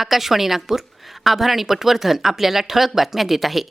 आकाशवाणी नागपूर आभार आणि पटवर्धन आपल्याला ठळक बातम्या देत आहे.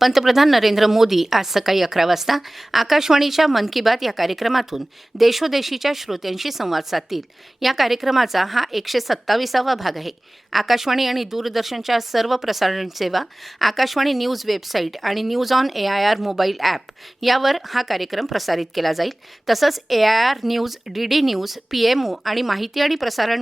पंतप्रधान नरेंद्र मोदी आज सकाळी अकरा वाजता आकाशवाणीच्या मन की बात या कार्यक्रमातून देशोदेशीच्या श्रोत्यांशी संवाद साधतील. या कार्यक्रमाचा हा एकशे सत्तावीसावा भाग आहे. आकाशवाणी आणि दूरदर्शनच्या सर्व प्रसारण सेवा आकाशवाणी न्यूज वेबसाईट आणि news on A I R mobile app यावर हा कार्यक्रम प्रसारित केला जाईल. तसंच A I R news D D news P M O आणि माहिती आणि प्रसारण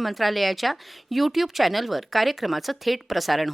मंत्रालयाच्या यूट्यूब चॅनलवर कार्यक्रमाचं थेट प्रसारण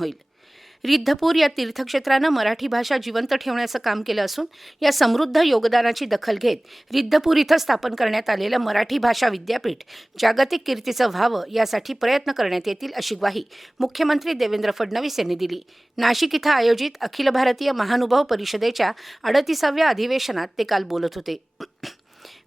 रिद्धपूर या तीर्थक्षेत्रानं मराठी भाषा जिवंत ठेवण्याचं काम केलं असून या समृद्ध योगदानाची दखल घेत रिद्धपूर इथं स्थापन करण्यात आलेलं मराठी भाषा विद्यापीठ जागतिक कीर्तीचं व्हावं यासाठी प्रयत्न करण्यात येतील अशी ग्वाही मुख्यमंत्री देवेंद्र फडणवीस यांनी दिली. नाशिक इथं आयोजित अखिल भारतीय महानुभाव परिषदेच्या अडतीसाव्या अधिवेशनात ते काल बोलत होते.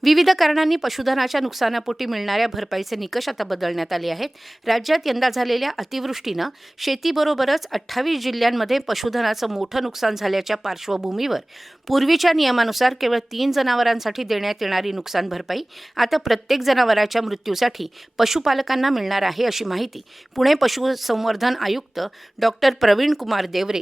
विविध कारणांनी पशुधनाच्या नुकसानापोटी मिळणाऱ्या भरपाईचे निकष आता बदलण्यात आले आहेत. राज्यात यंदा झालेल्या अतिवृष्टीनं शेतीबरोबरच अठ्ठावीस जिल्ह्यांमध्ये पशुधनाचं मोठं नुकसान झाल्याच्या पार्श्वभूमीवर पूर्वीच्या नियमानुसार केवळ तीन जनावरांसाठी देण्यात येणारी नुकसान भरपाई आता प्रत्येक जनावराच्या मृत्यूसाठी पशुपालकांना मिळणार आहे अशी माहिती पुणे पशुसंवर्धन आयुक्त डॉक्टर प्रवीण कुमार देवरे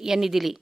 यांनी दिली.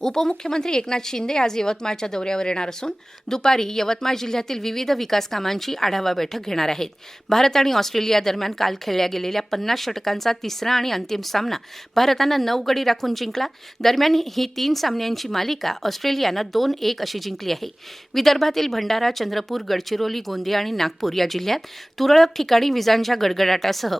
उपमुख्यमंत्री एकनाथ शिंदे आज यवतमाळच्या दौऱ्यावर येणार असून दुपारी यवतमाळ जिल्ह्यातील विविध विकास कामांची आढावा बैठक घेणार आहेत. भारत आणि ऑस्ट्रेलिया दरम्यान काल खेळल्या गेलेल्या पन्नास षटकांचा तिसरा आणि अंतिम सामना भारतानं नऊ गडी राखून जिंकला. दरम्यान ही तीन सामन्यांची मालिका ऑस्ट्रेलियानं दोन एक अशी जिंकली आहे. विदर्भातील भंडारा चंद्रपूर गडचिरोली गोंदिया आणि नागपूर या जिल्ह्यात तुरळक ठिकाणी विजांच्या गडगडाटासह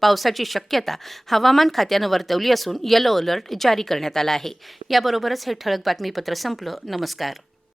पावसाची शक्यता हवामान खात्यानं वर्तवली असून येलो अलर्ट जारी करण्यात आला आहे. याबरोबरच हे ठळक बातमीपत्र संपलं. नमस्कार.